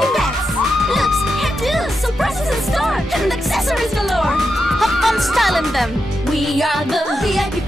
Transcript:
VIP. Looks, hairdos, surprises in store, and accessories galore. Have fun styling them. We are the VIP.